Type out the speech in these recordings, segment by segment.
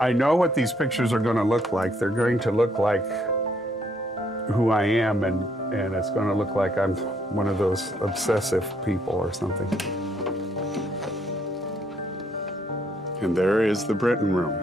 I know what these pictures are going to look like. They're going to look like who I am, and, and it's going to look like I'm one of those obsessive people or something. And there is the Brinton room.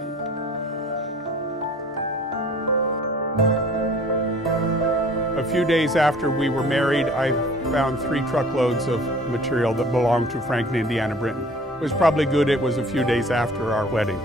A few days after we were married, I found three truckloads of material that belonged to Frank and Indiana Brinton. It was probably good it was a few days after our wedding.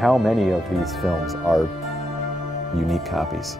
How many of these films are unique copies?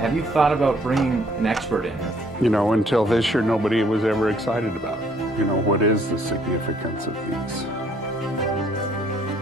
Have you thought about bringing an expert in? You know, until this year, nobody was ever excited about, you know, what is the significance of these?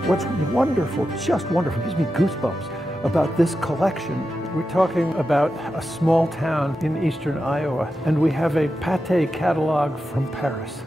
What's wonderful, just wonderful, gives me goosebumps about this collection. We're talking about a small town in eastern Iowa, and we have a Pathé catalog from Paris.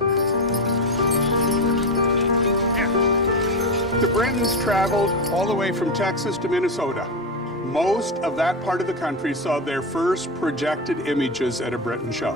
The Brintons traveled all the way from Texas to Minnesota. Most of that part of the country saw their first projected images at a Brinton show.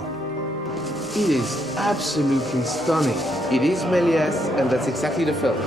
It is absolutely stunning. It is Méliès, and that's exactly the film.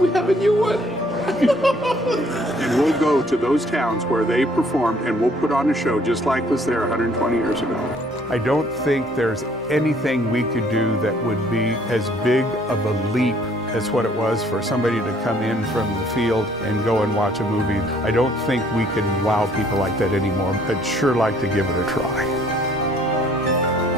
We have a new one. and we'll go to those towns where they performed and we'll put on a show just like was there 120 years ago. I don't think there's anything we could do that would be as big of a leap as what it was for somebody to come in from the field and go and watch a movie. I don't think we can wow people like that anymore. I'd sure like to give it a try.